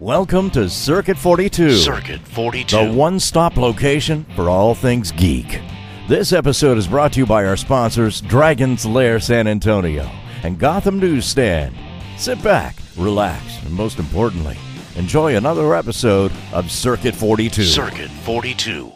Welcome to Circuit 42, Circuit 42. the one stop location for all things geek. This episode is brought to you by our sponsors, Dragon's Lair San Antonio and Gotham Newsstand. Sit back, relax, and most importantly, enjoy another episode of Circuit 42. Circuit 42.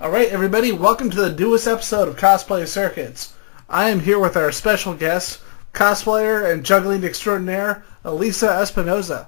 All right, everybody, welcome to the newest episode of Cosplay Circuits. I am here with our special guest, cosplayer and juggling extraordinaire, Elisa Espinoza.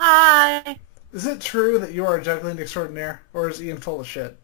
Hi. Is it true that you are a juggling extraordinaire, or is Ian full of shit?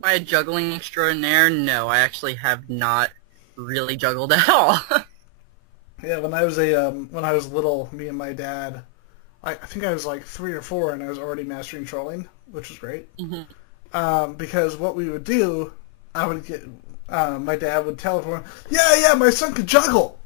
My juggling extraordinaire? No, I actually have not really juggled at all. Yeah, when I was a um, when I was little, me and my dad, I, I think I was like three or four, and I was already mastering trolling, which was great. Mhm. Um, because what we would do, I would get, uh, my dad would tell everyone, "Yeah, yeah, my son can juggle,"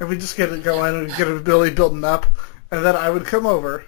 and we just get it going and get his ability building up, and then I would come over,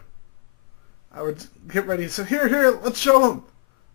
I would get ready say, "Here, here, let's show him,"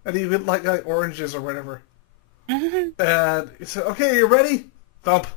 and he would like like oranges or whatever, and he said, "Okay, you ready?" Thump,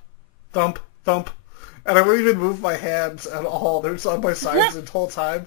thump, thump. And I wouldn't even move my hands at all. They're just on my sides the whole time.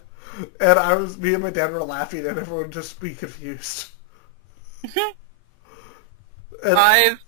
And I was, me and my dad were laughing, and everyone would just be confused. And, I've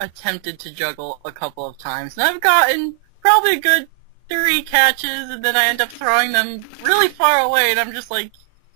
attempted to juggle a couple of times, and I've gotten probably a good three catches, and then I end up throwing them really far away, and I'm just like,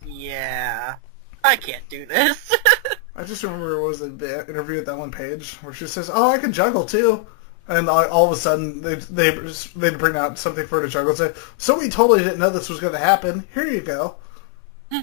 yeah, I can't do this. I just remember it was the interview with Ellen Page where she says, "Oh, I can juggle too," and all, all of a sudden they they they'd bring out something for her to juggle and say, "So we totally didn't know this was going to happen. Here you go." and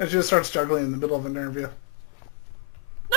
she just starts juggling in the middle of an interview.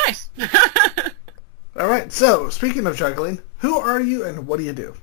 nice. All right. So speaking of juggling, who are you and what do you do?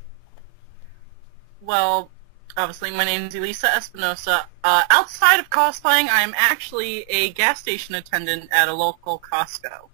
Well, obviously, my name is Elisa Espinoza. Uh, outside of cosplaying, I am actually a gas station attendant at a local Costco.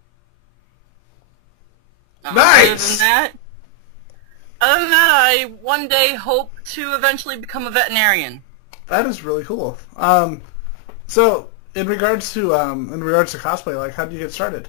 Uh, Other Nice! than that, other than that, I one day hope to eventually become a veterinarian. That is really cool. Um, so in regards to um, in regards to cosplay, like how did you get started?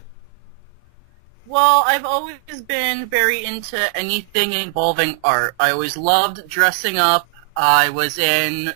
Well, I've always been very into anything involving art. I always loved dressing up. I was in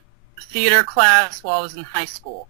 theater class while I was in high school.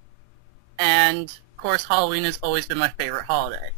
And, of course, Halloween has always been my favorite holiday.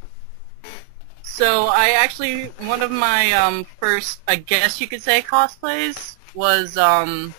So I actually, one of my um, first, I guess you could say, cosplays was um,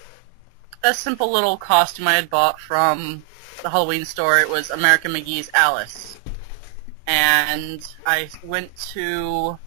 a simple little costume I had bought from the Halloween store. It was American McGee's Alice and I went to,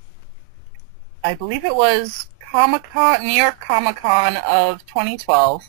I believe it was Comic Con, New York Comic Con of 2012,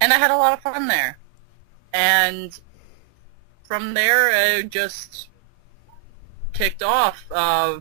and I had a lot of fun there. And from there, I just kicked off. Uh,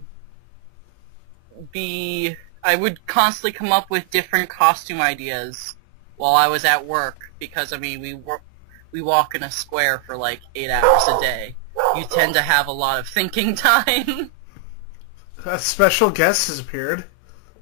be I would constantly come up with different costume ideas while I was at work because I mean we we walk in a square for like eight hours a day you tend to have a lot of thinking time. A special guest has appeared.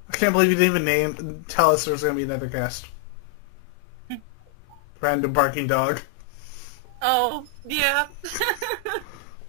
I can't believe you didn't even name tell us there was going to be another guest. Random barking dog. oh, yeah.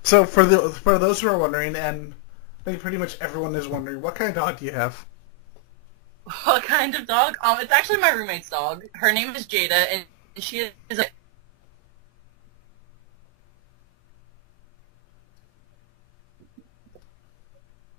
So for the for those who are wondering, and I think pretty much everyone is wondering, what kind of dog do you have? what kind of dog? Um, it's actually my roommate's dog. Her name is Jada, and she is a...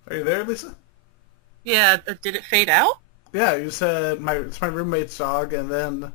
Are you there, Lisa? Yeah, uh, did it fade out? Yeah, you said my it's my roommate's dog, and then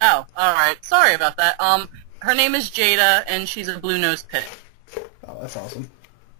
Oh, alright. Sorry about that. Um, her name is Jada, and she's a blue-nosed pit. oh, that's awesome.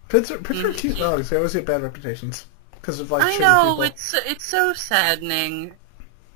Pits are, pits are cute dogs. They always get bad reputations because of like I know, people. it's it's so saddening.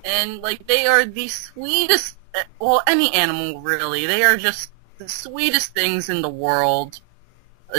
And, like, they are the sweetest... Well, any animal, really. They are just the sweetest things in the world.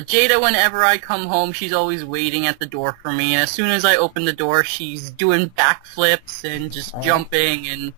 Jada, whenever I come home, she's always waiting at the door for me, and as soon as I open the door, she's doing backflips and just Oh. jumping and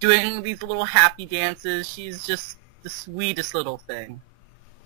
doing these little happy dances. She's just the sweetest little thing.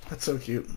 That's so cute.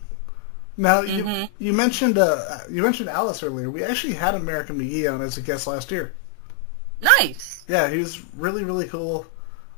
Now you Mhm. you mentioned uh, you mentioned Alice earlier. We actually had American McGee on as a guest last year. Nice! Yeah, he was really really cool.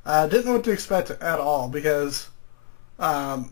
Uh, didn't know what to expect at all because, um,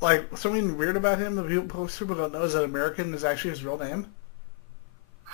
like something weird about him that people, most people don't know is that American is actually his real name.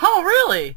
Oh, really?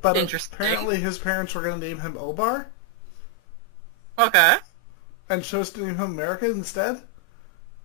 But apparently his parents were going to name him Obar. Okay. and chose to name him American instead.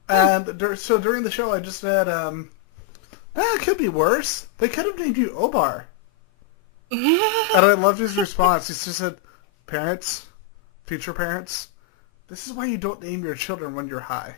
And dur- so during the show, I just said, um, "Ah, it could be worse. They could have named you Obar." And I loved his response. He just said, "Parents, future parents, this is why you don't name your children when you're high."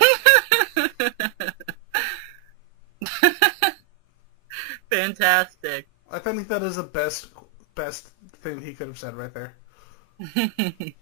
Fantastic. I think that is the best best thing he could have said right there.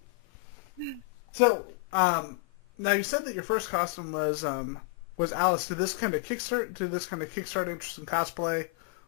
So, um, now you said that your first costume was um, was Alice. Did this kind of kickstart? Did this kind of kickstart interest in cosplay,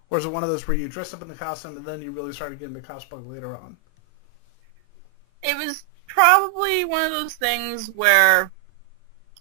or is it one of those where you dressed up in the costume and then you really started getting into cosplay later on? it was probably one of those things where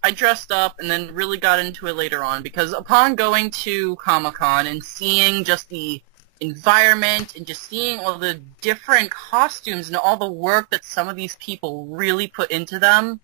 I dressed up and then really got into it later on because upon going to Comic Con and seeing just the environment and just seeing all the different costumes and all the work that some of these people really put into them,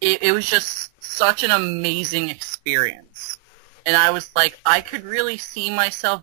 it, it was just such an amazing experience. And I was like, I could really see myself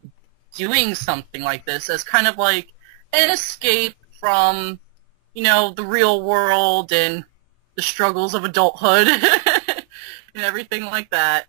doing something like this as kind of like an escape from you know, the real world and the struggles of adulthood and everything like that.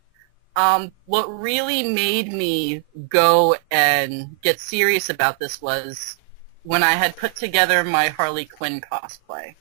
Um, what really made me go and get serious about this was when I had put together my Harley Quinn cosplay.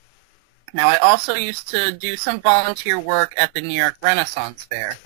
Now, I also used to do some volunteer work at the New York Renaissance Fair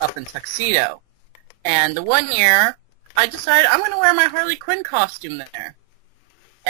up in Tuxedo. And the one year, I decided I'm going to wear my Harley Quinn costume there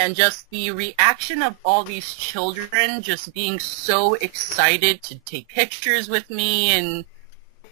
and just the reaction of all these children just being so excited to take pictures with me and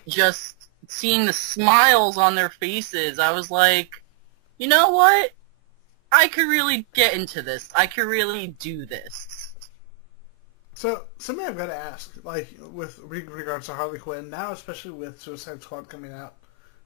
just seeing the smiles on their faces, I was like, you know what? I could really get into this. I could really do this. So, something I've got to ask, like with regards to Harley Quinn now, especially with Suicide Squad coming out,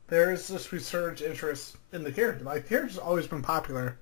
there is this resurged interest in the character. Like, the character's always been popular,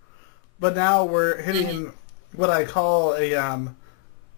but now we're hitting what I call a um,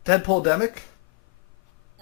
Deadpool demic,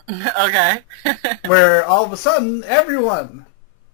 okay. where all of a sudden everyone,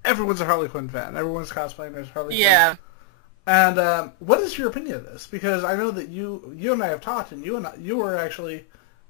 everyone's a Harley Quinn fan. Everyone's cosplaying as Harley Quinn. yeah. And um, what is your opinion of this? Because I know that you you and I have talked, and you and I, you were actually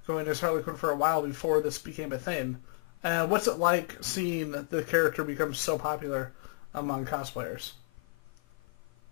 going as Harley Quinn for a while before this became a thing. And what's it like seeing the character become so popular among cosplayers?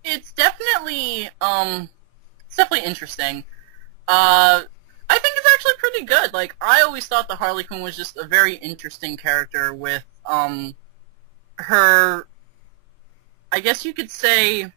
It's definitely um it's definitely interesting. Uh I think it's actually pretty good. Like I always thought the Harley Quinn was just a very interesting character with um her I guess you could say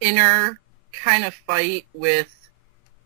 inner kind of fight with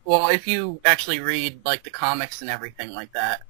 well, if you actually read like the comics and everything like that.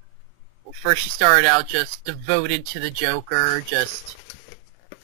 First she started out just devoted to the Joker, just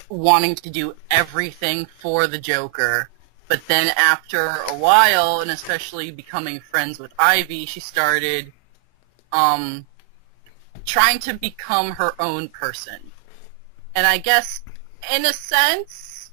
wanting to do everything for the Joker. But then after a while, and especially becoming friends with Ivy, she started um, trying to become her own person. And I guess, in a sense,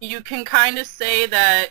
you can kind of say that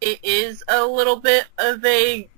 it is a little bit of a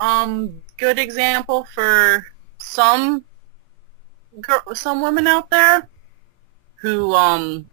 um, good example for some gir- some women out there who um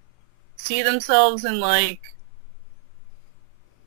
see themselves in like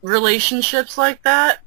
relationships like that.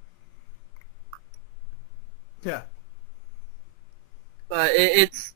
Yeah. But it, it's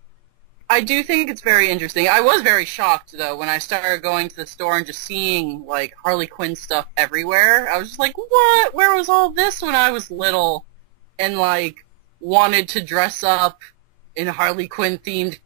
I do think it's very interesting. I was very shocked though when I started going to the store and just seeing like Harley Quinn stuff everywhere. I was just like, "What? Where was all this when I was little?" And like wanted to dress up in Harley Quinn themed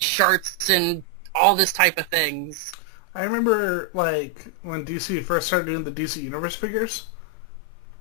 shirts and all this type of things. I remember like when DC first started doing the DC Universe figures.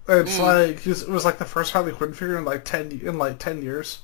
It's Mm. like it was like the first Harley Quinn figure in like ten in like ten years.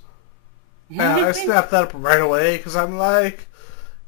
And I snapped that up right away because I'm like,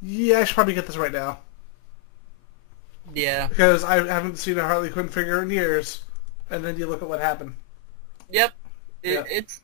yeah, I should probably get this right now yeah. because I haven't seen a Harley Quinn figure in years. And then you look at what happened. Yep. It, Yeah. It's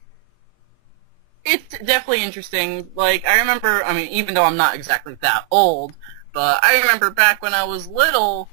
it's definitely interesting. Like I remember, I mean, even though I'm not exactly that old, but I remember back when I was little,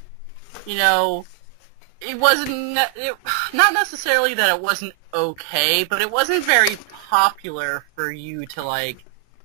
you know, it wasn't it, not necessarily that it wasn't okay, but it wasn't very popular for you to like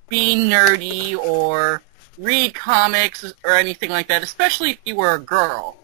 be nerdy or read comics or anything like that, especially if you were a girl.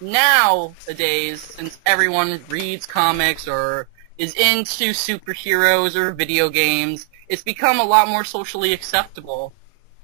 Nowadays, since everyone reads comics or is into superheroes or video games, it's become a lot more socially acceptable.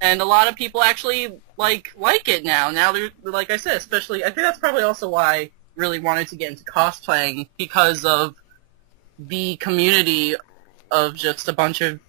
And a lot of people actually like like it now. Now they're like I said, especially I think that's probably also why I really wanted to get into cosplaying because of the community of just a bunch of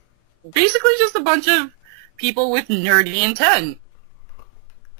basically just a bunch of people with nerdy intent.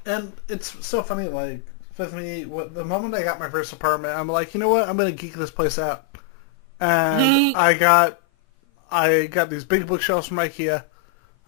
And it's so funny, like with me, what, the moment I got my first apartment, I'm like, you know what, I'm gonna geek this place out, and Mhm. I got, I got these big bookshelves from IKEA.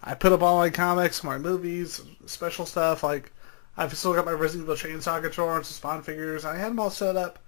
I put up all my comics, my movies, special stuff. Like, I've still got my Resident Evil Chainsaw controller and some Spawn figures. I had them all set up.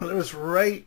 And it was right,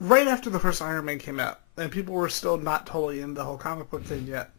right after the first Iron Man came out, and people were still not totally in the whole comic book thing yet.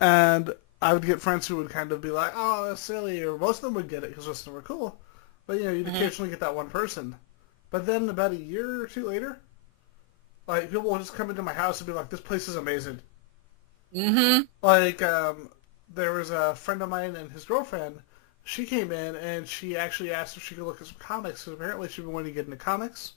And I would get friends who would kind of be like, "Oh, that's silly," or most of them would get it because most of them were cool. But you know, you'd Mhm. occasionally get that one person. But then about a year or two later, like people would just come into my house and be like, "This place is amazing." Mm-hmm. Like, um, there was a friend of mine and his girlfriend. She came in and she actually asked if she could look at some comics because apparently she'd been wanting to get into comics.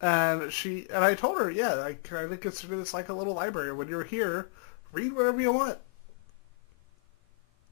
And she and I told her, yeah, I kind of consider this like a little library. When you're here, read whatever you want.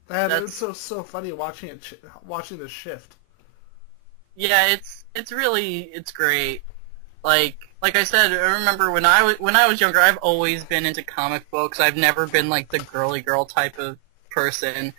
And That's- it's so so funny watching it, watching this shift. Yeah, it's it's really it's great. Like like I said, I remember when I was when I was younger, I've always been into comic books. I've never been like the girly girl type of person,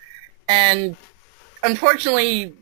and unfortunately,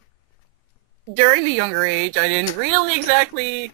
during the younger age, I didn't really exactly.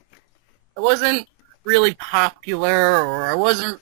I wasn't really popular, or I wasn't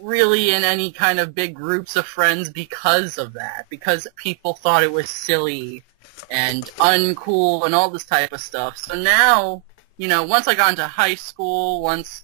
really in any kind of big groups of friends because of that. Because people thought it was silly and uncool and all this type of stuff. So now, you know, once I got into high school, once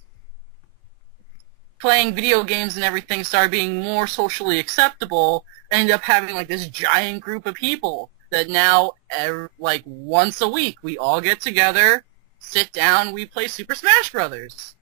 playing video games and everything started being more socially acceptable, I ended up having like this giant group of people that now, ev- like once a week, we all get together, sit down, we play Super Smash Brothers.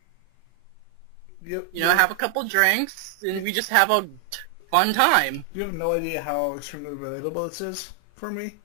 You, You know, have a couple drinks, and we just have a fun time. you have no idea how extremely relatable this is for me.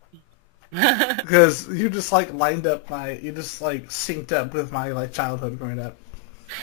Because you just like lined up my, you just like synced up with my like childhood growing up.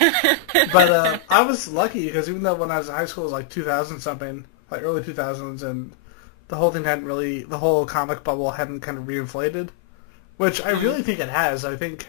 But uh, I was lucky because even though when I was in high school it was like 2000 something, like early 2000s, and the whole thing hadn't really, the whole comic bubble hadn't kind of reinflated, which I really think it has. I think,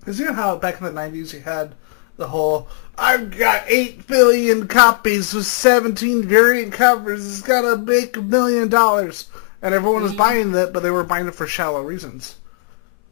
because you know how back in the 90s you had the whole, I've got 8 billion copies with 17 variant covers, it's gonna make a million dollars. And everyone was buying that, but they were buying it for shallow reasons.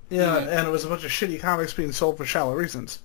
Yeah, Mhm. and it was a bunch of shitty comics being sold for shallow reasons.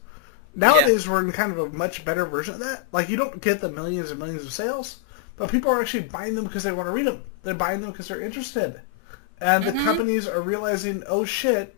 Nowadays, we're in kind of a much better version of that. Like, you don't get the millions and millions of sales, but people are actually buying them because they want to read them. They're buying them because they're interested. And the Mhm. companies are realizing, oh shit,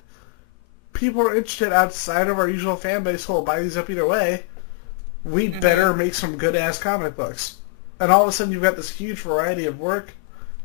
people are interested outside of our usual fan base who will buy these up either way. We Mhm. better make some good-ass comic books. And all of a sudden, you've got this huge variety of work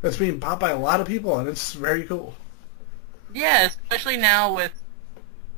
that's being bought by a lot of people, and it's very cool. Yeah, especially now with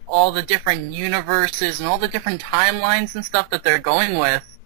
all the different universes and all the different timelines and stuff that they're going with.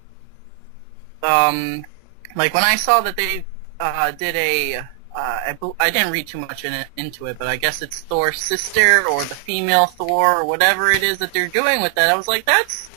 Um, like when I saw that they uh, did a, uh, I, I didn't read too much in it, into it, but I guess it's Thor's sister or the female Thor or whatever it is that they're doing with that. I was like, that's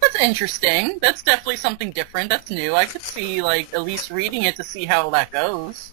that's interesting. That's definitely something different. That's new. I could see like at least reading it to see how that goes.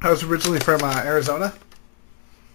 I was originally from uh, Arizona,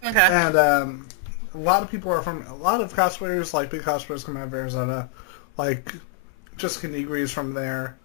Okay. and um, a lot of people are from a lot of cosplayers, like big cosplayers, come out of Arizona. Like Jessica Nigri is from there.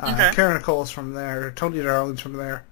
Uh, Okay. Karen Nicole is from there. Toni Darling's from there.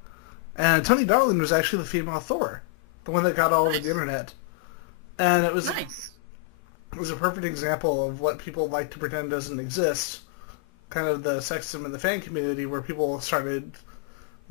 And Toni Darling was actually the female Thor, the one that got all over the internet. And it was Nice. it was a perfect example of what people like to pretend doesn't exist. Kind of the sexism in the fan community where people started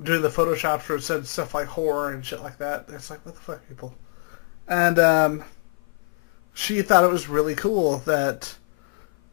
doing the photoshops where it said stuff like horror and shit like that. It's like, what the fuck, people? And um, she thought it was really cool that,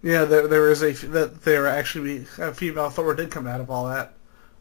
you know, there, there was a, that there actually a female Thor did come out of all that.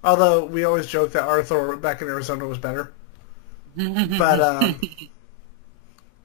Although we always joke that our Thor back in Arizona was better. But um,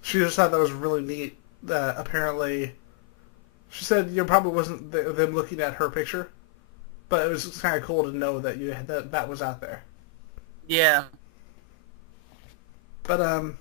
she just thought that was really neat that apparently she said you know, probably wasn't them looking at her picture, but it was kind of cool to know that you had, that that was out there. yeah. But um,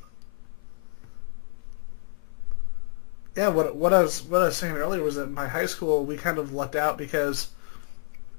yeah, what what I was what I was saying earlier was that in my high school we kind of lucked out because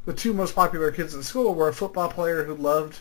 the two most popular kids in school were a football player who loved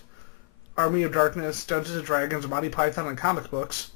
Army of Darkness, Dungeons and Dragons, Monty Python, and comic books,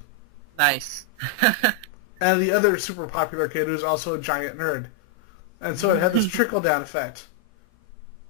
Nice. and the other super popular kid who was also a giant nerd. And so it had this trickle down effect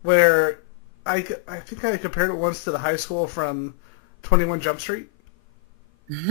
where I, I think I compared it once to the high school from 21 Jump Street.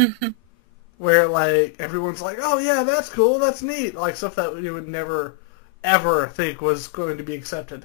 where like everyone's like, "Oh yeah, that's cool, that's neat," like stuff that you would never ever think was going to be accepted.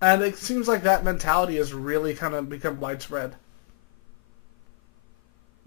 And it seems like that mentality has really kind of become widespread.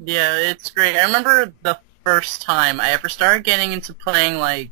Yeah, it's great. I remember the first time I ever started getting into playing like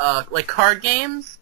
uh like card games.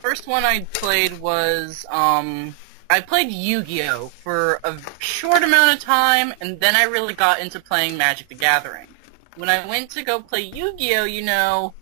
First one I played was um I played Yu-Gi-Oh for a short amount of time and then I really got into playing Magic the Gathering. When I went to go play Yu-Gi-Oh, you know,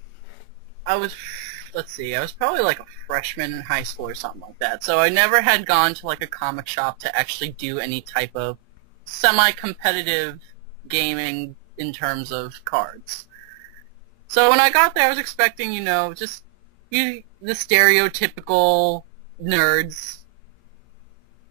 I was let's see, I was probably like a freshman in high school or something like that. So I never had gone to like a comic shop to actually do any type of semi-competitive gaming in terms of cards. So when I got there, I was expecting, you know, just you the stereotypical nerds.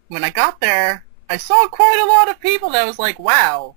When I got there, I saw quite a lot of people that was like, wow,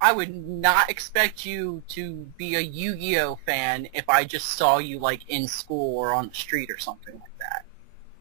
I would not expect you to be a Yu-Gi-Oh fan if I just saw you like in school or on the street or something like that.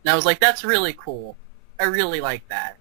And I was like, that's really cool. I really like that.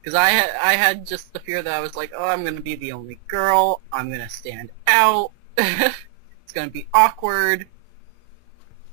Because I had I had just the fear that I was like, oh, I'm gonna be the only girl. I'm gonna stand out. it's gonna be awkward.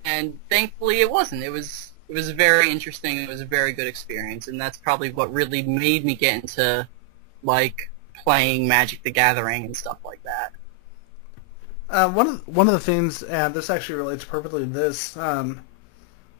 And thankfully, it wasn't. It was it was very interesting. It was a very good experience, and that's probably what really made me get into like playing Magic the Gathering and stuff like that. Uh, one of one of the things, and this actually relates perfectly to this. Um,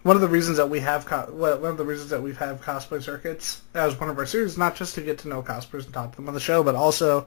one of the reasons that we have co- one of the reasons that we've had cosplay circuits as one of our series, not just to get to know cosplayers and talk to them on the show, but also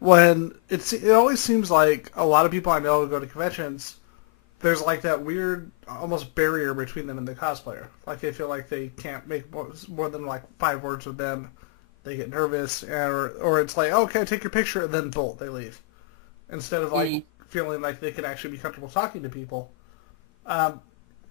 when it's it always seems like a lot of people I know go to conventions, there's like that weird almost barrier between them and the cosplayer. Like they feel like they can't make more, more than like five words with them. They get nervous, or or it's like, okay, take your picture, and then bolt, they leave, instead of like Mm. feeling like they could actually be comfortable talking to people. Um,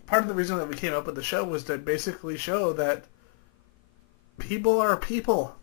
part of the reason that we came up with the show was to basically show that people are people.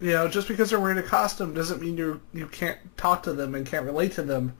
You know, just because they're wearing a costume doesn't mean you you can't talk to them and can't relate to them.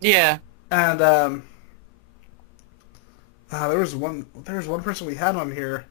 Yeah. And um, uh, there was one there was one person we had on here.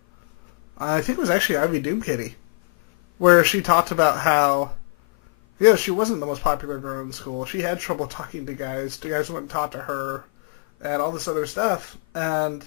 I think it was actually Ivy Doomkitty, where she talked about how, yeah, she wasn't the most popular girl in school. She had trouble talking to guys. The guys wouldn't talk to her, and all this other stuff. And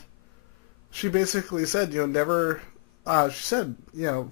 she basically said, you know, never. Uh, she said, you know,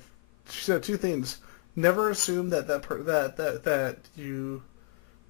she said two things. Never assume that that per- that that that you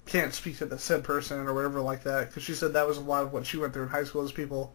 can't speak to the said person or whatever like that because she said that was a lot of what she went through in high school as people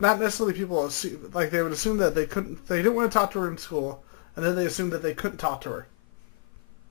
not necessarily people assume, like they would assume that they couldn't they didn't want to talk to her in school and then they assumed that they couldn't talk to her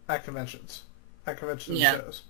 at conventions at conventions Yeah. and shows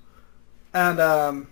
and um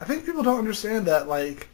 i think people don't understand that like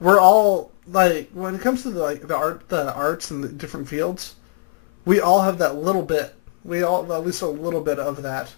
we're all like when it comes to the like the art the arts and the different fields we all have that little bit we all at least a little bit of that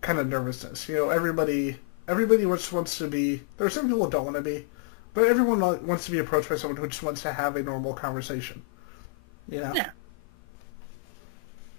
kind of nervousness. You know, everybody everybody just wants to be. There are some people who don't want to be, but everyone wants to be approached by someone who just wants to have a normal conversation. You know. Yeah.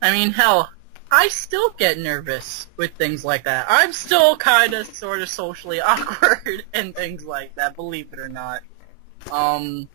I mean, hell, I still get nervous with things like that. I'm still kind of sort of socially awkward and things like that, believe it or not. Um,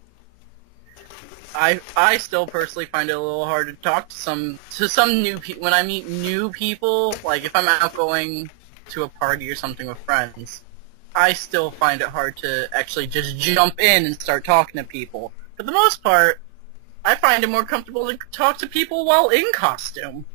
I I still personally find it a little hard to talk to some to some new people when I meet new people. Like if I'm out going to a party or something with friends, I still find it hard to actually just jump in and start talking to people. For the most part, I find it more comfortable to talk to people while in costume.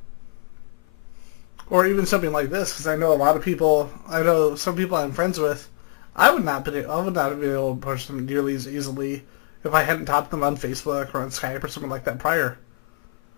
Or even something like this, because I know a lot of people. I know some people I'm friends with. I would not be. I would not able to approach them nearly as easily if I hadn't talked to them on Facebook or on Skype or something like that prior.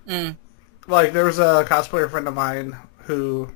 Mm. like there was a cosplayer friend of mine who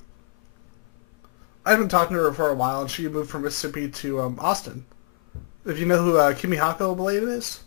I've been talking to her for a while, and she moved from Mississippi to um, Austin. If you know who uh, Kimihako Blade is,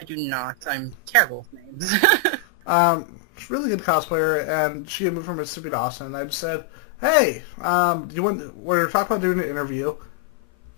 I do not. I'm terrible with names. um, she's a really good cosplayer, and she had moved from Mississippi to Austin. And I just said, "Hey, um, do you want? We're talking about doing an interview.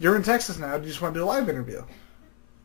you're in Texas now. Do you just want to do a live interview?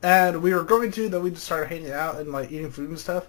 And we were going to, then we just started hanging out and like eating food and stuff.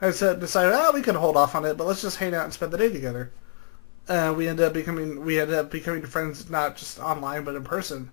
I said, decided, oh, we could hold off on it, but let's just hang out and spend the day together. And we ended up becoming, we ended up becoming friends not just online but in person.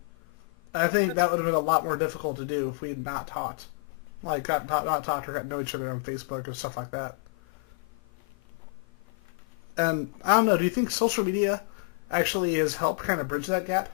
I think that would have been a lot more difficult to do if we had not taught, like got not, not talked or got to know each other on Facebook or stuff like that. And I don't know, do you think social media actually has helped kind of bridge that gap?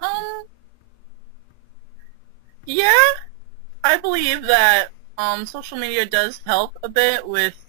Um. Yeah, I believe that um, social media does help a bit with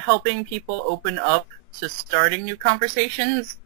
helping people open up to starting new conversations.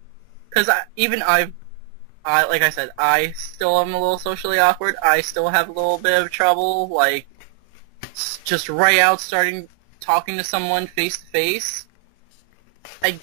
Because even I've, I like I said, I still am a little socially awkward. I still have a little bit of trouble, like just right out starting talking to someone face to face. I,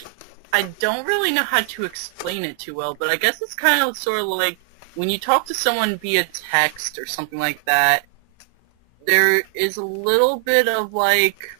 I don't really know how to explain it too well, but I guess it's kind of sort of like when you talk to someone via text or something like that, there is a little bit of like,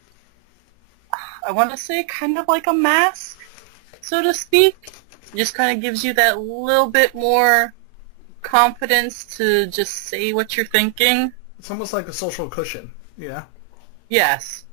I want to say kind of like a mask, so to speak. It just kind of gives you that little bit more confidence to just say what you're thinking. It's almost like a social cushion, yeah. Yes.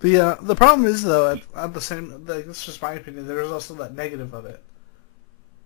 The uh, the problem is though at, at the same like, this is just my opinion. There's also that negative of it,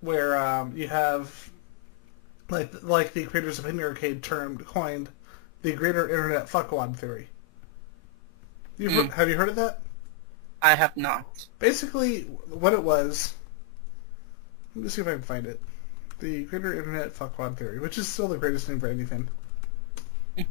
where um, you have like like the creators of Penny Arcade termed coined the greater internet fuckwad theory. You've have you heard of that? I have not. Basically, what it was. Let me see if I can find it. The greater internet fuckwad theory, which is still the greatest name for anything.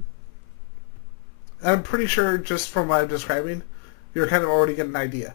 I'm pretty sure, just from what I'm describing, you're kind of already getting an idea.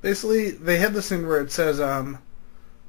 Basically, they have this thing where it says, um,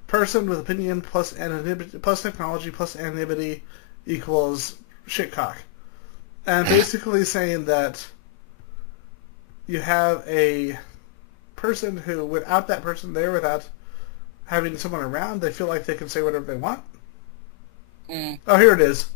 person with opinion plus anonymity plus technology plus anonymity equals shitcock. And basically saying that you have a person who, without that person there, without having someone around, they feel like they can say whatever they want. Mm. Oh, here it is.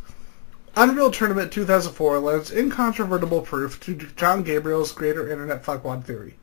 Unreal Tournament 2004 lends incontrovertible proof to John Gabriel's greater internet fuckwad theory.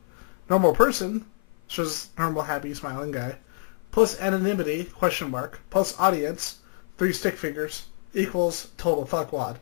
Normal person, shows normal, happy, smiling guy, plus anonymity, question mark, plus audience, three stick figures, equals total fuckwad.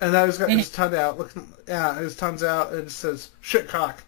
And now he's got his tongue out, looking, yeah, his tongue's out, and it says, shit cock.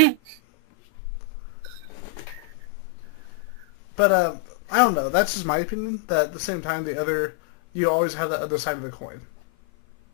But, um, I don't know, that's just my opinion, that at the same time, the other, you always have the other side of the coin.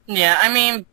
Yeah, I mean,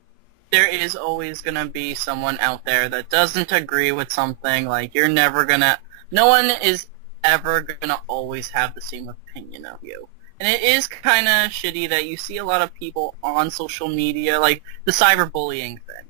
there is always gonna be someone out there that doesn't agree with something. Like, you're never gonna, no one is ever gonna always have the same opinion of you. And it is kind of shitty that you see a lot of people on social media, like the cyberbullying thing.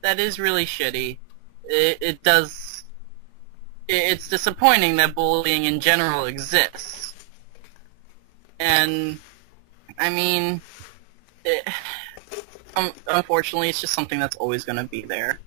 That is really shitty. It, it does, it, it's disappointing that bullying in general exists. And, I mean, it, um, unfortunately, it's just something that's always going to be there.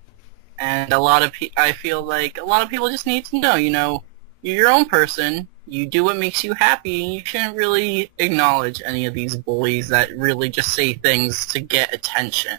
And a lot of pe- I feel like a lot of people just need to know, you know, you're your own person. You do what makes you happy, and you shouldn't really acknowledge any of these bullies that really just say things to get attention.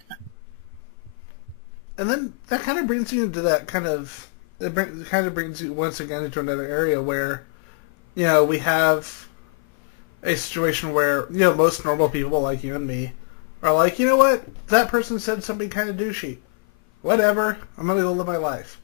And then that kind of brings you into that kind of it, kind of brings you once again into another area where you know we have a situation where you know most normal people like you and me are like you know what? That person said something kind of douchey. Whatever. I'm gonna go live my life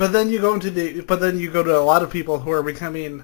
but then you go into the but then you go to a lot of people who are becoming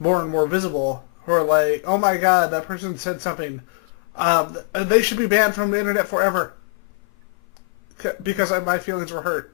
more and more visible who are like oh my god that person said something. Um, they should be banned from the internet forever. Because I, my feelings were hurt.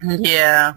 Yeah,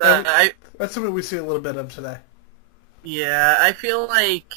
uh, I that's something we see a little bit of today. Yeah I feel like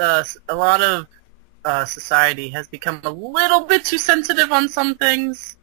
uh, a lot of uh, society has become a little bit too sensitive on some things,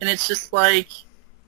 and it's just like,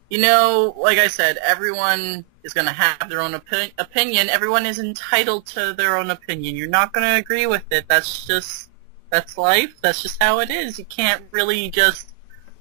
you know, like I said, everyone is going to have their own opi- opinion. Everyone is entitled to their own opinion. You're not going to agree with it. That's just that's life. That's just how it is. You can't really just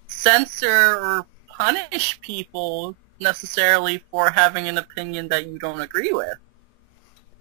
censor or punish people necessarily for having an opinion that you don't agree with.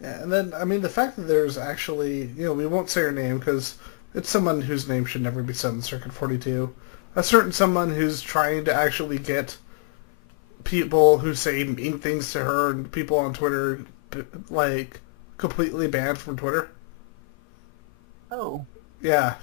Yeah, and then I mean the fact that there's actually you know we won't say her name because it's someone whose name should never be said in Circuit 42. A certain someone who's trying to actually get people who say mean things to her and people on Twitter like completely banned from Twitter. Oh. Yeah.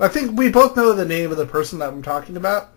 I think we both know the name of the person that I'm talking about.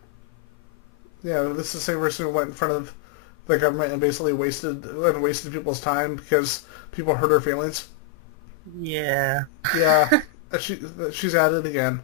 Yeah, this is the same person who went in front of the government and basically wasted and wasted people's time because people hurt her feelings. Yeah. Yeah, she she's at it again,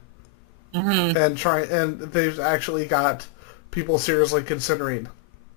hmm and trying and they've actually got people seriously considering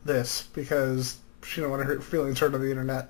this because she don't want her feelings hurt on the internet.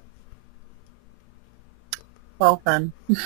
Well then.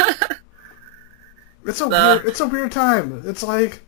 It's a The- weird, it's a weird time. It's like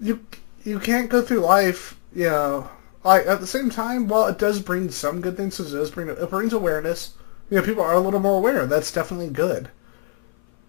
you you can't go through life, you know. Like at the same time, while it does bring some good things, it does bring it brings awareness. You know, people are a little more aware. That's definitely good.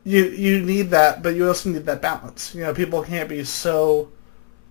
You you need that, but you also need that balance. You know, people can't be so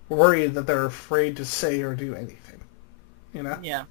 worried that they're afraid to say or do anything. You know. yeah.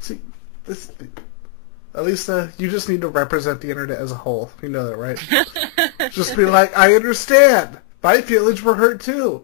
See, this. At least uh, you just need to represent the internet as a whole. You know that, right? Just be like, I understand. My feelings were hurt too.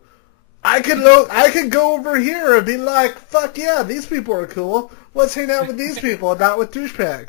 I could lo- I could go over here and be like, fuck yeah, these people are cool. Let's hang out with these people and not with douchebag.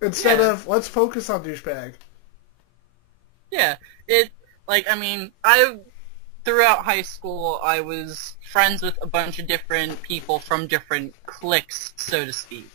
Instead Yeah. of let's focus on douchebag. Yeah, it like I mean, I throughout high school I was friends with a bunch of different people from different cliques, so to speak.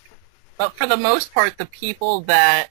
But for the most part, the people that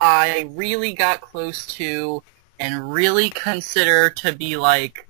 I really got close to and really consider to be like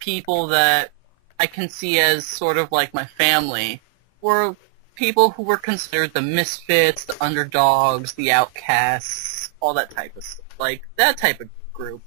people that I can see as sort of like my family were people who were considered the misfits, the underdogs, the outcasts, all that type of stuff. Like that type of group.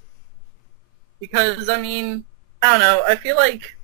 Because I mean, I don't know, I feel like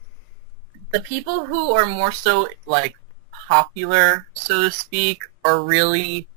the people who are more so like popular, so to speak, are really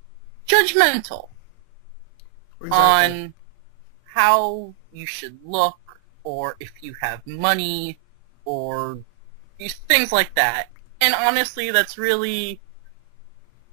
judgmental on how you should look or if you have money or things like that. And honestly, that's really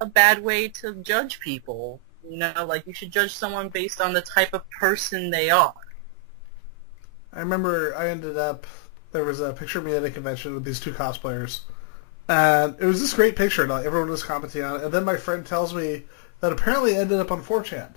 a bad way to judge people. You know, like you should judge someone based on the type of person they are. I remember I ended up there was a picture of me at a convention with these two cosplayers. And it was this great picture and like, everyone was commenting on it. And then my friend tells me that apparently it ended up on 4chan.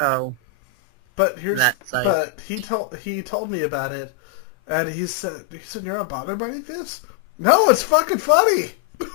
Oh. But here's but he told he told me about it, and he said he said you're not bothered by this. No, it's fucking funny. and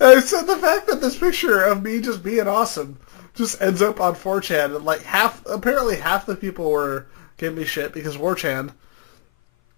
I said the fact that this picture of me just being awesome just ends up on 4chan, and like half apparently half the people were giving me shit because 4chan,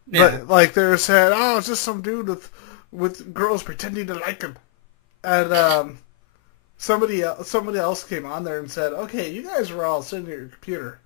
Yeah. but like they're saying, oh, it's just some dude with with girls pretending to like him, and um. Somebody else, somebody else came on there and said, "Okay, you guys are all sitting at your computer,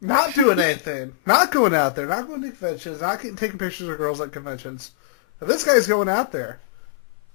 not doing anything, not going out there, not going to conventions, not getting, taking pictures of girls at conventions. And this guy's going out there.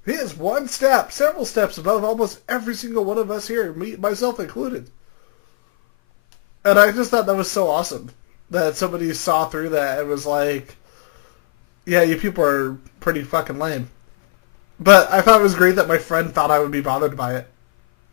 He is one step, several steps above almost every single one of us here, me myself included. And I just thought that was so awesome that somebody saw through that and was like, "Yeah, you people are pretty fucking lame." But I thought it was great that my friend thought I would be bothered by it.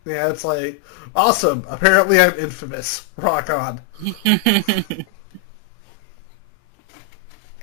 Yeah, it's like awesome. Apparently, I'm infamous. Rock on.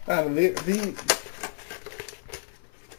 Um, the, the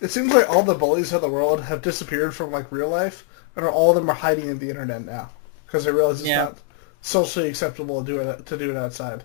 it seems like all the bullies of the world have disappeared from like real life, and all of them are hiding in the internet now because they realize it's Yeah. not socially acceptable to do it to do it outside.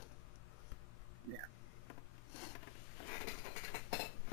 Yeah.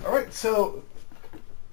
All right, so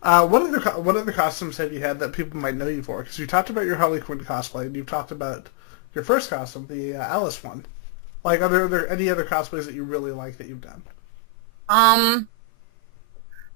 uh, what other co- what other costumes have you had that people might know you for? Because you talked about your Harley Quinn cosplay, and you've talked about your first costume, the uh, Alice one. Like, are there, are there any other cosplays that you really like that you've done? Um.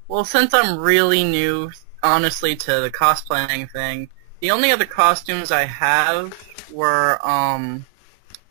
Well, since I'm really new, honestly, to the cosplaying thing, the only other costumes I have were um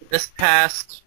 this past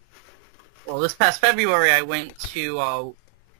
well this past February I went to uh,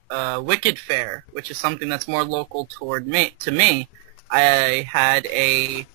uh Wicked Fair, which is something that's more local toward me to me. I had a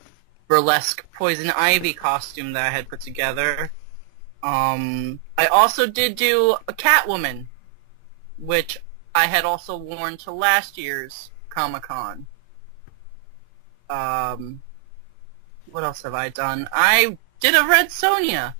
burlesque poison ivy costume that I had put together. Um, I also did do a Catwoman, which I had also worn to last year's Comic Con. Um, what else have I done? I did a Red Sonja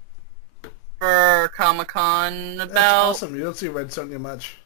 for Comic Con That's about awesome. You don't see Red Sonja much.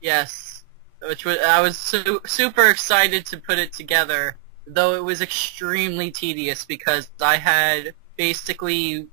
Yes, which was I was su- super excited to put it together, though it was extremely tedious because I had basically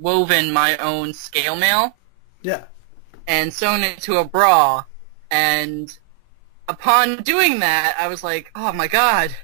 woven my own scale mail Yeah. and sewn it to a bra, and upon doing that, I was like, oh my god.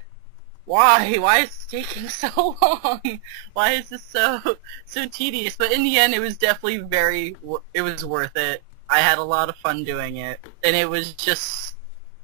Why? Why is this taking so long? Why is this so so tedious? But in the end, it was definitely very. It was worth it. I had a lot of fun doing it, and it was just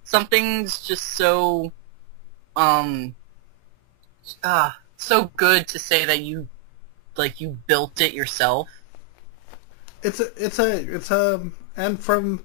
something's just so um ah so good to say that you like you built it yourself. It's a, it's a, it's a, and from,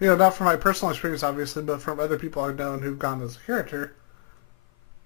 you know, not from my personal experience, obviously, but from other people I've known who've gone as a character,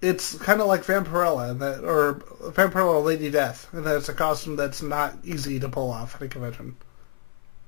it's kind of like Vampirella, and that, or Vampirella Lady Death, and that it's a costume that's not easy to pull off at a convention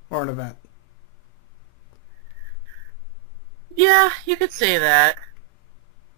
or an event. Yeah, you could say that.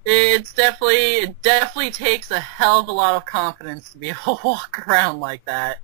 It's definitely it definitely takes a hell of a lot of confidence to be able to walk around like that.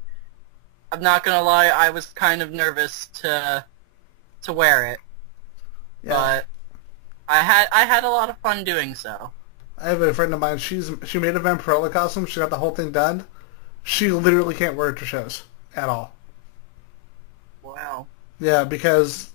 I'm not gonna lie, I was kind of nervous to to wear it, Yeah. but I had I had a lot of fun doing so. I have a friend of mine. She's she made a Vampirella costume. She got the whole thing done. She literally can't wear it to shows at all. Wow. Yeah, because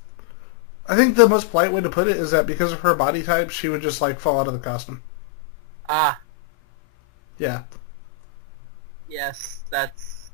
I think the most polite way to put it is that because of her body type, she would just like fall out of the costume. Ah, Yeah, yes, that's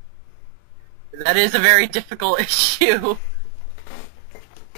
that is a very difficult issue.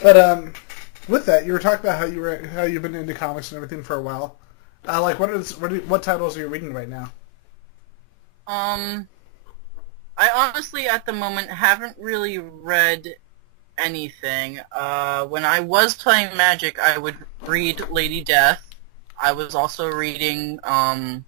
but um, with that, you were talking about how you were how you've been into comics and everything for a while. Uh, like, what is what, are, what titles are you reading right now? Um, I honestly, at the moment, haven't really read anything. Uh, when I was playing Magic, I would read Lady Death. I was also reading, um,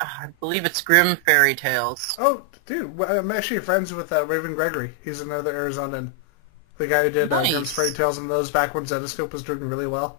I believe it's Grimm Fairy Tales. Oh, dude, I'm actually friends with uh, Raven Gregory. He's another Arizonan. The guy who did uh, Nice. Fairy Tales and those back when Zenescope was doing really well.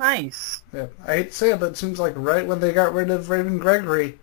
Nice. Yeah, I hate to say it, but it seems like right when they got rid of Raven Gregory,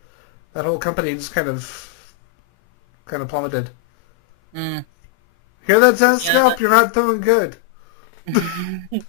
that whole company just kind of, kind of plummeted. Mm. Hear that, Zenescope? that- You're not doing good.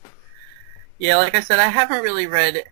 Yeah, like I said, I haven't really read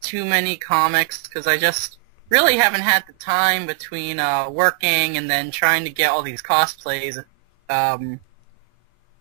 too many comics because I just really haven't had the time between uh, working and then trying to get all these cosplays um,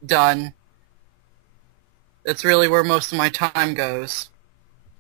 done. That's really where most of my time goes.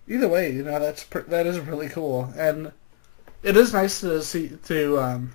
Either way, you know that's pr- that is really cool, and it is nice to see to. Um,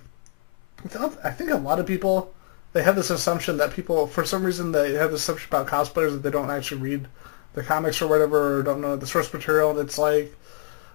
I think a lot of people they have this assumption that people, for some reason, they have this assumption about cosplayers that they don't actually read the comics or whatever, or don't know the source material, and it's like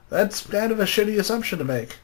that's kind of a shitty assumption to make.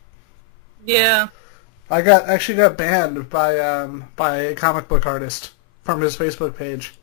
Yeah. I got actually got banned by um, by a comic book artist from his Facebook page.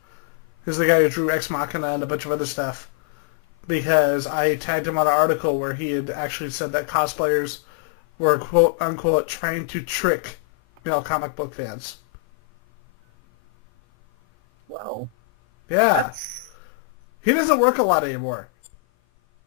Who's the guy who drew Ex Machina and a bunch of other stuff. Because I tagged him on an article where he had actually said that cosplayers were quote unquote trying to trick male comic book fans. Well, Yeah. that's... He doesn't work a lot anymore.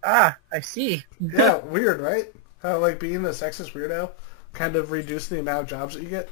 Ah, I see. Yeah, weird, right? How like being a sexist weirdo kind of reduced the amount of jobs that you get.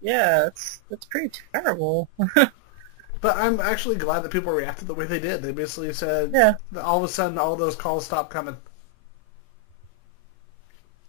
Yeah, that's that's pretty terrible. But I'm actually glad that people reacted the way they did. They basically said yeah, that all of a sudden all those calls stopped coming.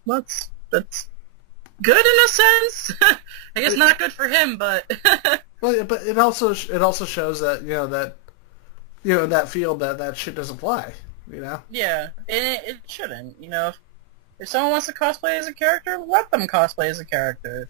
that's that's good in a sense. I guess not good for him, but Well, but it also it also shows that you know that you know in that field that that shit doesn't fly. You know. yeah, and it, it shouldn't. You know, if, if someone wants to cosplay as a character, let them cosplay as a character,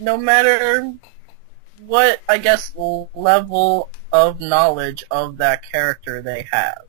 no matter what I guess level of knowledge of that character they have.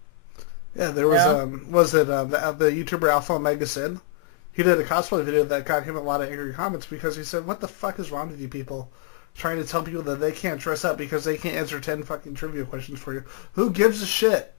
Yeah, there was Yeah. um was it um, the, the YouTuber Alpha Omega Sin? He did a cosplay video that got him a lot of angry comments because he said, "What the fuck is wrong with you people?" Trying to tell people that they can't dress up because they can't answer ten fucking trivia questions for you. Who gives a shit?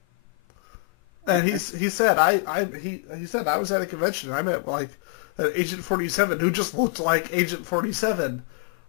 And he's he said I, I he he said I was at a convention and I met like an Agent Forty Seven who just looked like Agent Forty Seven.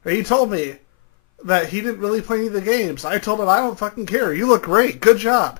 And he told me that he didn't really play any of the games. I told him I don't fucking care. You look great. Good job.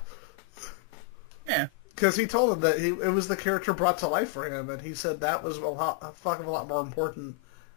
Yeah. Because he told him that he, it was the character brought to life for him, and he said that was a, lot, a fucking a lot more important.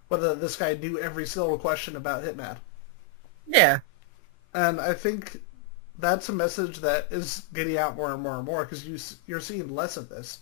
Whether this guy knew every single question about Hitman, Yeah. and I think that's a message that is getting out more and more and more because you you're seeing less of this,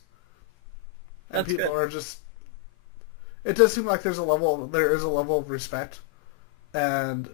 and That's people good. are just. It does seem like there's a level there is a level of respect, and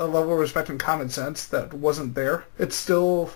a level of respect and common sense that wasn't there. It's still,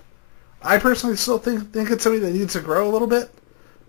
I personally still think think it's something that needs to grow a little bit,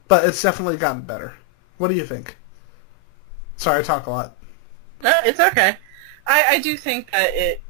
but it's definitely gotten better. What do you think? Sorry, I talk a lot. No, it's okay. I, I do think that it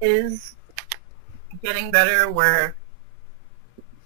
is getting better where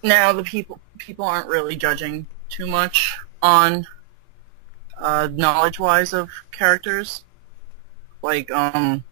now the people people aren't really judging too much on uh, knowledge wise of characters. Like um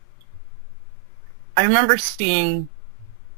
I remember seeing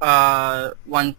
uh one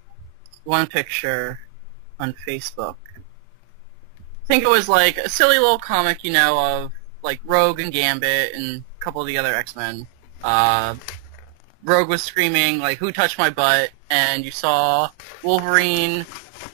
one picture on Facebook. I think it was like a silly little comic, you know, of like Rogue and Gambit and a couple of the other X-Men. Uh, Rogue was screaming like, "Who touched my butt?" And you saw Wolverine,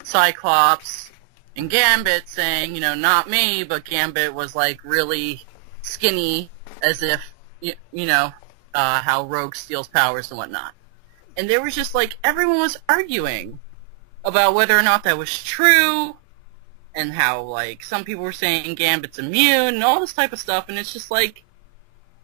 Cyclops, and Gambit saying, "You know, not me," but Gambit was like really skinny, as if you, you know uh, how Rogue steals powers and whatnot. And there was just like everyone was arguing about whether or not that was true, and how like some people were saying Gambit's immune and all this type of stuff, and it's just like,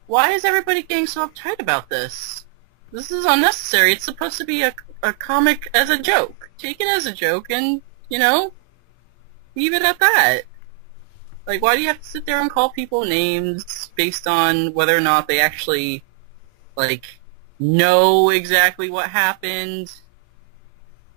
why is everybody getting so uptight about this? This is unnecessary. It's supposed to be a, a comic as a joke. Take it as a joke and, you know, leave it at that. Like, why do you have to sit there and call people names based on whether or not they actually, like, know exactly what happened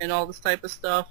and all this type of stuff?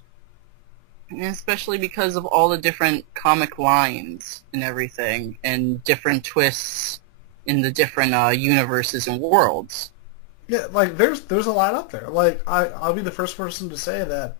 And especially because of all the different comic lines and everything, and different twists in the different uh, universes and worlds. Yeah, like there's there's a lot up there. Like I I'll be the first person to say that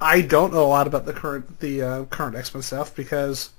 I don't know a lot about the current the uh, current X Men stuff because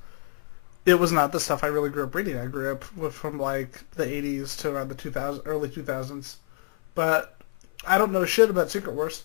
it was not the stuff I really grew up reading. I grew up with, from like the 80s to around the 2000 early 2000s, but I don't know shit about Secret Wars.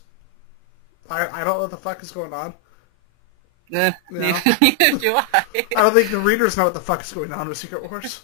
I I don't know what the fuck is going on. Eh, Yeah. neither do I. I don't think the readers know what the fuck is going on with Secret Wars.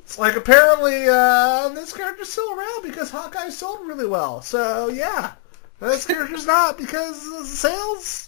It's like apparently uh, this character's still around because Hawkeye sold really well. So yeah, this character's not because of sales.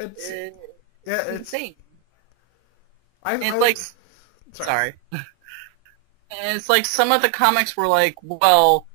It's It's yeah, it's insane. I, It's I- like, sorry. And it's like some of the comics were like, well,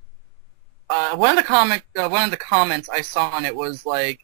uh, one of the comic, uh, one of the comments I saw on it was like,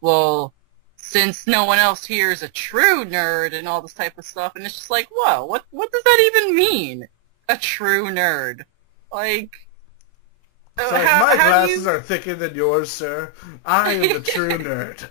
well, since no one else here is a true nerd and all this type of stuff, and it's just like, whoa, what, what does that even mean? A true nerd, like. Sorry, how- my how do you- glasses are thicker than yours, sir. I am the true nerd.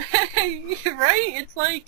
right? It's like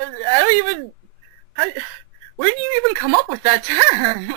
I don't even. How, where do you even come up with that term?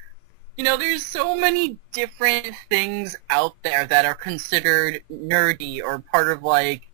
you know, there's so many different things out there that are considered nerdy or part of like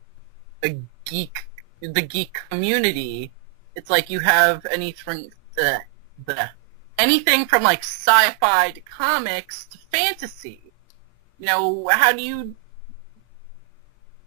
a geek, the geek community. It's like you have anything, uh, the anything from like sci-fi to comics to fantasy. You know, how do you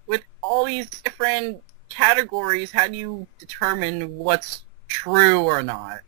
with all these different categories, how do you determine what's true or not?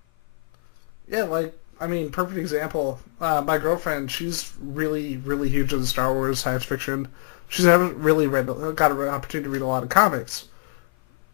Yeah, like I mean, perfect example. Uh, my girlfriend, she's really, really huge into Star Wars science fiction. She's never really read, got an opportunity to read a lot of comics.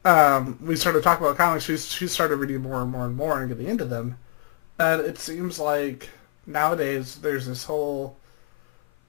Um, we started talking about comics. She's she started reading more and more and more and getting into them. And it seems like nowadays there's this whole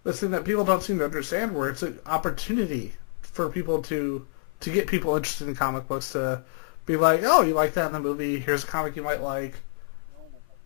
this thing that people don't seem to understand, where it's an opportunity for people to to get people interested in comic books to be like, oh, you like that in the movie? Here's a comic you might like.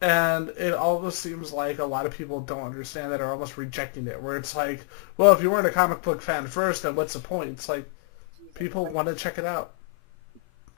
And it almost seems like a lot of people don't understand that or almost rejecting it where it's like well if you weren't a comic book fan first then what's the point? It's like people want to check it out.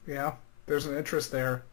Know? There's an interest there.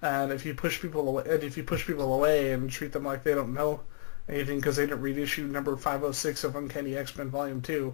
And if you push people away and if you push people away and treat them like they don't know anything because they didn't read issue number 506 of uncanny x-men volume 2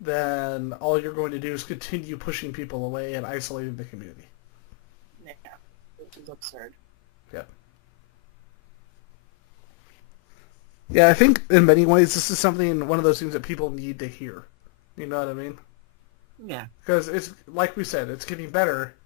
then all you're going to do is continue pushing people away and isolating the community Yeah, which is absurd. Yep. Yeah, I think in many ways this is something, one of those things that people need to hear. You know what I mean? Yeah, Because it's, like we said, it's getting better,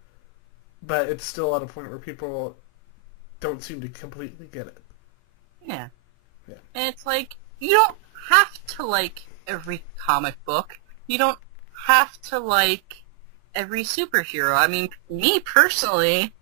but it's still at a point where people don't seem to completely get it. Yeah. Yeah. And it's like, you don't have to like every comic book. You don't have to like every superhero. I mean, me personally,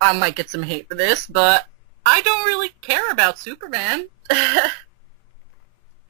I might get some hate for this, but I don't really care about Superman.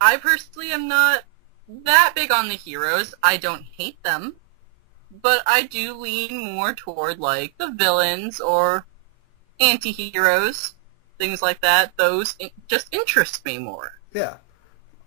I personally am not that big on the heroes. I don't hate them, but I do lean more toward like the villains or anti-heroes, things like that. Those in- just interest me more. Yeah.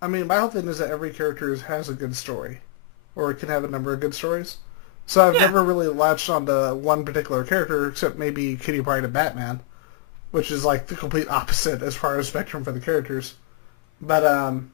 I mean, my whole thing is that every character has a good story, or it can have a number of good stories. So I've Yeah. never really latched onto one particular character, except maybe Kitty Pryde and Batman, which is like the complete opposite as far as spectrum for the characters. But um,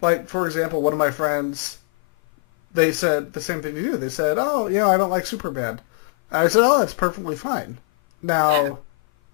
like for example, one of my friends, they said the same thing to you. They said, "Oh, you know, I don't like Superman." I said, "Oh, that's perfectly fine." Now, Yeah.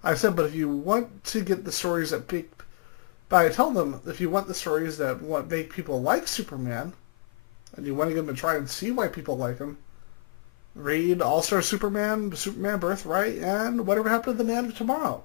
I said, but if you want to get the stories that pick but I tell them if you want the stories that want make people like Superman, and you want to get them to try and see why people like him, read All Star Superman, Superman Birthright, and Whatever Happened to the Man of Tomorrow.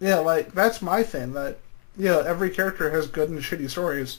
Yeah, like that's my thing. That you know, every character has good and shitty stories,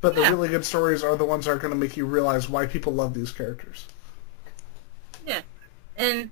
but the Yeah. really good stories are the ones that are going to make you realize why people love these characters. Yeah. And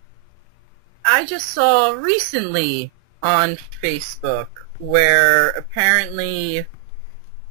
I just saw recently on Facebook where apparently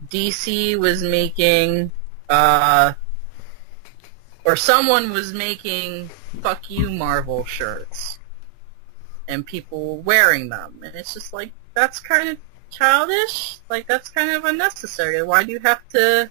DC was making, uh, or someone was making fuck you Marvel shirts. And people were wearing them. And it's just like, that's kind of childish. Like, that's kind of unnecessary. Why do you have to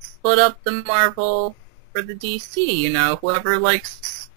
split up the Marvel for the DC? You know, whoever likes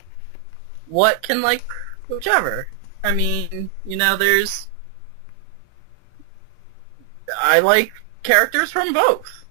what can like whichever. I mean, you know, there's I like characters from both.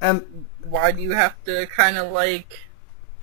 And Why do you have to kind of like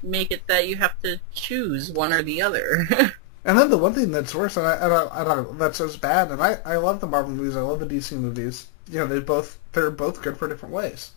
make it that you have to choose one or the other? And then the one thing that's worse, and I, and I, and I, that's as bad, and I, I love the Marvel movies, I love the DC movies. You know, they both they're both good for different ways.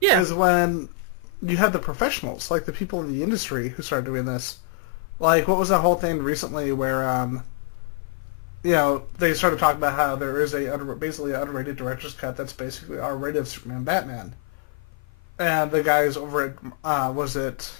yeah. Is when you have the professionals, like the people in the industry who start doing this. Like, what was that whole thing recently where, um, you know, they started talking about how there is a under, basically an underrated director's cut that's basically R-rated Superman Batman, and the guys over at uh, was it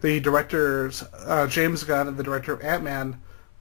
the directors uh, James Gunn and the director of Ant Man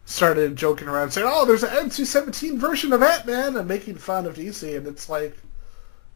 started joking around saying, "Oh, there's an NC-17 version of Ant Man," and making fun of DC, and it's like,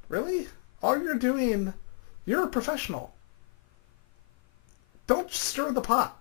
really, all you're doing, you're a professional. Don't stir the pot.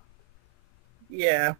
Yeah.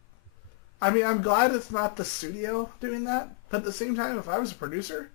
I mean, I'm glad it's not the studio doing that, but at the same time, if I was a producer,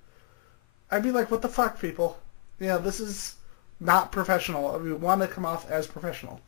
I'd be like, what the fuck, people? Yeah, this is not professional. We want to come off as professional.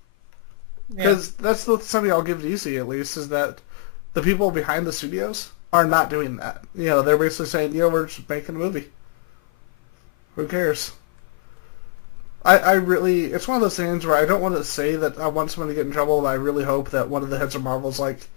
Yeah. Because that's the something I'll give DC at least is that the people behind the studios are not doing that. You know, they're basically saying, you know, we're just making a movie. Who cares? I, I really, it's one of those things where I don't want to say that I want someone to get in trouble, but I really hope that one of the heads of Marvel's like,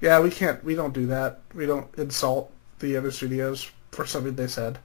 yeah, we can't, we don't do that. We don't insult the other studios for something they said.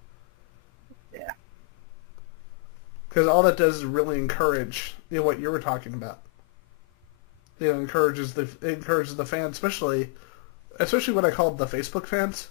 Yeah. Because all that does is really encourage, you know, what you were talking about. You know, encourages the it encourages the fans, especially, especially what I called the Facebook fans,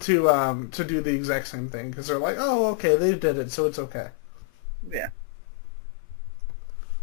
to um to do the exact same thing because they're like, oh, okay, they did it, so it's okay. Yeah.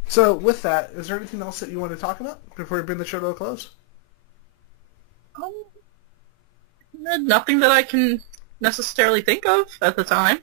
So with that, is there anything else that you want to talk about before we bring the show to a close? Um, nothing that I can necessarily think of at the time.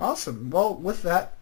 Awesome. Well, with that,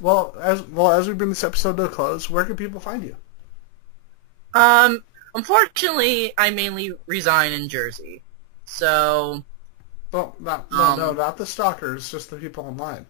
well as well as we bring this episode to a close, where can people find you? Um, unfortunately, I mainly resign in Jersey. So, Well, not no, Um, no, not the stalkers, just the people online.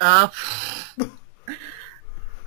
uh,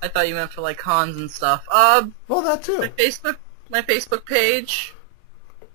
I thought you meant for like cons and stuff. Uh, Well, that too. my Facebook, my Facebook page.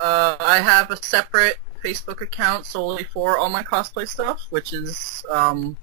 Uh, I have a separate Facebook account solely for all my cosplay stuff, which is um,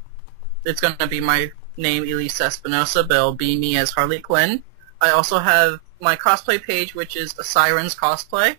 it's gonna be my name Elise Espinoza, but it'll be me as Harley Quinn. I also have my cosplay page, which is a Sirens cosplay,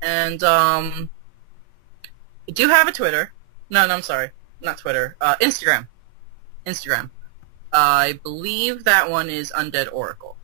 and um, I do have a Twitter. No, no, I'm sorry, not Twitter. Uh, Instagram. Instagram. I believe that one is Undead Oracle.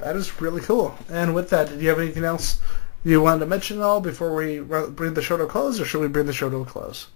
That is really cool. And with that, did you have anything else you wanted to mention at all before we bring the show to a close, or should we bring the show to a close?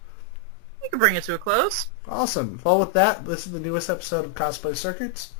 You can bring it to a close. Awesome. Well, with that, this is the newest episode of Cosplay Circuits.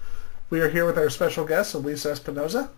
We are here with our special guest, Elisa Espinoza.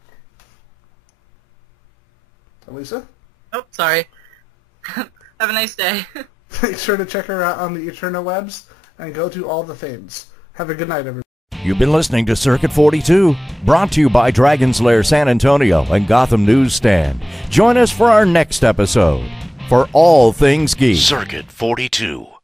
Elisa? Oh, sorry. Have a nice day. Make sure to check her out on the Eternal Webs and go to all the things. Have a good night, everybody. You've been listening to Circuit 42, brought to you by Dragon's Lair San Antonio and Gotham Newsstand. Join us for our next episode. For all things geek. Circuit 42.